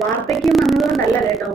വാർദ്ധക്യം വന്നതുകൊണ്ടല്ല കേട്ടോ.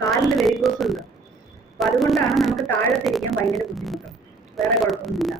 കാലിൽ വെരിക്കോസ് ഉണ്ട്. അപ്പൊ അതുകൊണ്ടാണ് നമുക്ക് താഴെ തിരിക്കാൻ ഭയങ്കര ബുദ്ധിമുട്ട്. വേറെ കുഴപ്പമൊന്നുമില്ല.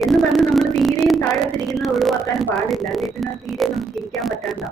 എന്ന് പറഞ്ഞ് നമ്മൾ തീരെയും താഴെ തിരിക്കുന്നത് ഒഴിവാക്കാൻ പാടില്ല. അല്ലെങ്കിൽ പിന്നെ തീരെ നമുക്ക് ഇരിക്കാൻ പറ്റാണ്ട.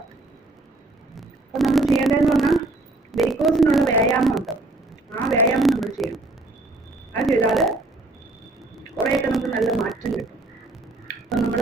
അപ്പൊ നമ്മൾ ചെയ്യേണ്ടതെന്ന് പറഞ്ഞാൽ വെരിക്കോസിനുള്ള വ്യായാമം ഉണ്ട് ആ വ്യായാമം നമ്മൾ ചെയ്യണം. അത് ചെയ്താൽ കുറേയൊക്കെ നമുക്ക് നല്ല മാറ്റം കിട്ടും. അപ്പൊ നമ്മൾ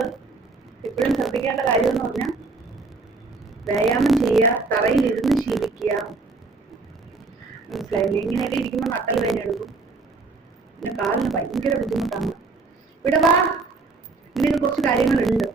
എപ്പോഴും ശ്രദ്ധിക്കേണ്ട കാര്യം എന്ന് പറഞ്ഞാൽ വ്യായാമം ചെയ്യുക തറയിൽ ഇരുന്ന് ശീലിക്കുക. മനസ്സിലായില്ലേ? ഇങ്ങനെയൊക്കെ ഇരിക്കുമ്പോൾ നട്ടൽ വേദന എടുക്കും. പിന്നെ കാലിന് ഭയങ്കര ബുദ്ധിമുട്ടാണ്. ഇവിടെ വാ. ഇങ്ങനെ കുറച്ച് കാര്യങ്ങളുണ്ട്.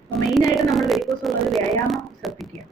അപ്പൊ മെയിനായിട്ട് നമ്മൾ വെരിക്കോസ് ഉള്ളത് വ്യായാമം ശ്രദ്ധിക്കുക.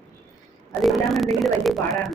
അതില്ലാന്നുണ്ടെങ്കിൽ വലിയ പാടാണ്.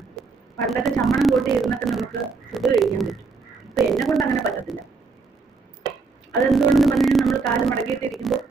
പണ്ടൊക്കെ ചമ്മണം കൂട്ടി ഇരുന്നൊക്കെ നമുക്ക് ഫുഡ് കഴിക്കാൻ പറ്റും. ഇപ്പൊ എന്നെ കൊണ്ട് അങ്ങനെ പറ്റത്തില്ല. അതെന്തുകൊണ്ടെന്ന് പറഞ്ഞാൽ നമ്മൾ കാൽ മടക്കിയിട്ടിരിക്കുമ്പോൾ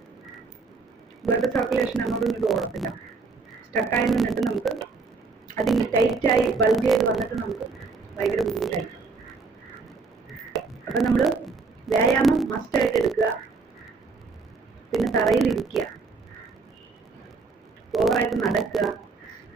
ബ്ലഡ് സർക്കുലേഷൻ അങ്ങോട്ടും ഇങ്ങോട്ടും ഓടത്തില്ല. സ്റ്റക്കായി നിന്നിട്ട് നമുക്ക് അതിന് ടൈറ്റായി ബൾജ് ചെയ്ത് വന്നിട്ട് നമുക്ക് ഭയങ്കര ബുദ്ധിമുട്ടായിരിക്കും. അപ്പൊ നമ്മൾ വ്യായാമം മസ്റ്റായിട്ട് എടുക്കുക. പിന്നെ തറയിൽ ഇരിക്കുക ഓവറായിട്ട് നടക്കുക.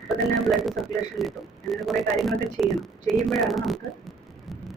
അപ്പൊ തന്നെ ബ്ലഡ് സർക്കുലേഷൻ കിട്ടും. അങ്ങനെ കുറെ കാര്യങ്ങളൊക്കെ ചെയ്യണം. ചെയ്യുമ്പോഴാണ് നമുക്ക്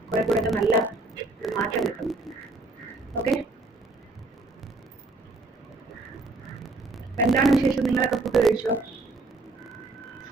കുറെ കൂടെ നല്ല മാറ്റം കിട്ടുന്നത്. ഓക്കെ? എന്താണ് വിശേഷം? നിങ്ങളൊക്കെ ഫുഡ് കഴിച്ചോ?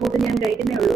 ഫുഡ് ഞാൻ കഴിക്കുന്നേ ഉള്ളൂ.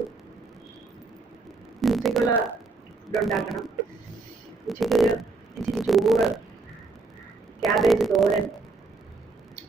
ഉച്ചയ്ക്കുള്ള ഇതുണ്ടാക്കണം. ഉച്ചയ്ക്ക് ഇച്ചിരി ചോറ് ക്യാബേജ് തോരൻ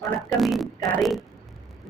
ഉണക്കമീൻ കറി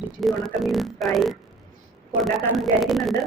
ഇച്ചിരി ഉണക്കമീൻ ഫ്രൈ ഒക്കെ ഉണ്ടാക്കാമെന്ന് വിചാരിക്കുന്നുണ്ട്.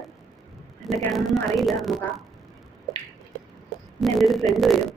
എന്തൊക്കെയാണെന്നൊന്നും അറിയില്ല നോക്കാം. ഇന്ന് എന്റെ ഒരു ഫ്രണ്ട് വരും.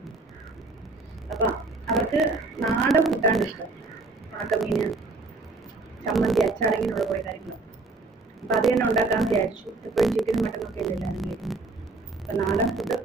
അപ്പം അവർക്ക് നാടൻ ഫുഡാണ് ഇഷ്ടം. ഉണക്കമീൻ ചമ്മന്തി അച്ചാർ കുറേ കാര്യങ്ങൾ അപ്പൊ അത് തന്നെ ഉണ്ടാക്കാമെന്ന് വിചാരിച്ചു. എപ്പോഴും ചിക്കനും മട്ടനും ഒക്കെ അല്ലേ എല്ലാവരും കഴിക്കുന്നത്? അപ്പൊ നാടൻ ഫുഡ്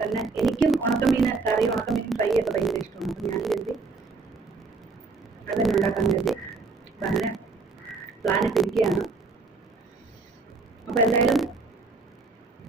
തന്നെ എനിക്കും ഉണക്കമീൻ കറി ഉണക്കമീൻ ഫ്രൈ ഒക്കെ ഭയങ്കര ഇഷ്ടമാണ്. അപ്പൊ ഞാൻ കരുതി അത് തന്നെ ഉണ്ടാക്കാൻ കരുതി. അപ്പൊ അങ്ങനെ പ്ലാൻ ഇട്ടിരിക്കുകയാണ് അപ്പൊ എന്തായാലും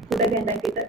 ഫുഡൊക്കെ ഉണ്ടാക്കിയിട്ട്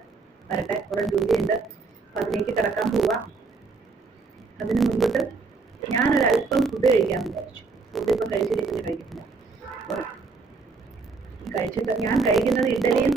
വരട്ടെ. കുറെ ജോലിയുണ്ട്. അപ്പൊ അതിലേക്ക് കിടക്കാൻ പോവാ. അതിന് മുമ്പിട്ട് ഞാനൊരല്പം ഫുഡ് കഴിക്കാൻ വിചാരിച്ചു. ഫുഡ് ഇപ്പൊ കഴിച്ചിട്ട് കഴിക്കുന്നില്ല. കഴിച്ചിട്ട് ഞാൻ കഴിക്കുന്നത് ഇഡലിയും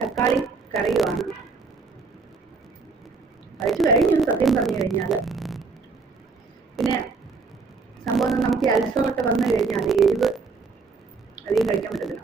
തക്കാളി കറിയുമാണ്. കഴിച്ചു കഴിഞ്ഞു സത്യം പറഞ്ഞു കഴിഞ്ഞാൽ പിന്നെ സംഭവം നമുക്ക് ഈ അൽസറൊക്കെ വന്നു കഴിഞ്ഞാൽ എരിവ് അധികം കഴിക്കാൻ പറ്റത്തില്ല.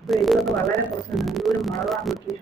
അപ്പോൾ എരിവൊക്കെ വളരെ കുറച്ചാണ് എന്തോരം മുളകാണ് നോക്കി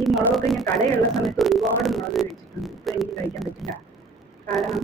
ഈ മുളകൊക്കെ ഞാൻ കടയുള്ള സമയത്ത് ഒരുപാട് മുളക് കഴിച്ചിട്ടുണ്ട്. ഇപ്പോൾ എനിക്ക് കഴിക്കാൻ പറ്റില്ല. കാരണം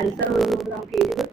അൽസർ ഉള്ളതുകൊണ്ട് നമുക്ക് എരിവ്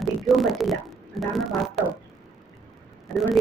അധികവും പറ്റില്ല. അതാണ് വാസ്തവം. അതുകൊണ്ട്